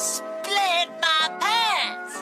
Split my pants!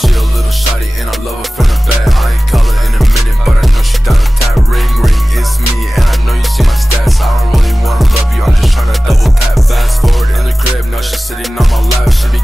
She a little shoddy and I love her from the back. I ain't call her in a minute, but I know she down to tap. Ring, ring, it's me, and I know you see my stats. I don't really wanna love you, I'm just tryna double tap. Fast forward in the crib, now she's sitting on my lap. She be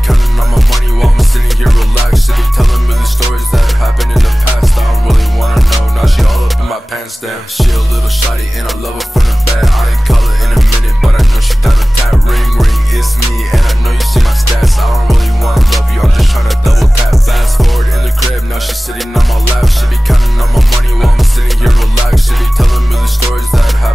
Damn, she a little shoddy and I love her from the back. I ain't call her in a minute, but I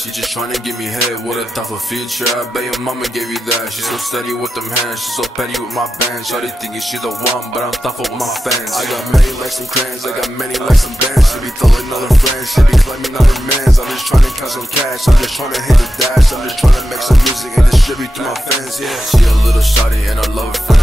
she just tryna give me head. What a thoughtful feature, I bet your mama gave you that. She so steady with them hands, she so petty with my band. Shawty thinking she the one, but I'm thoughtful with my fans. I got many likes and crayons, I got many likes and bands. She be telling all her friends, she be claiming all her mans. I'm just tryna count some cash, I'm just tryna hit the dash. I'm just tryna make some music and distribute to my fans, yeah. She a little shawty and I love her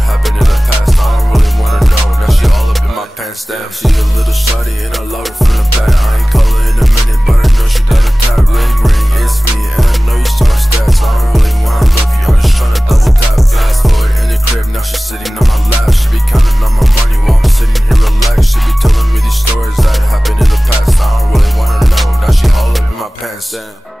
Hands down.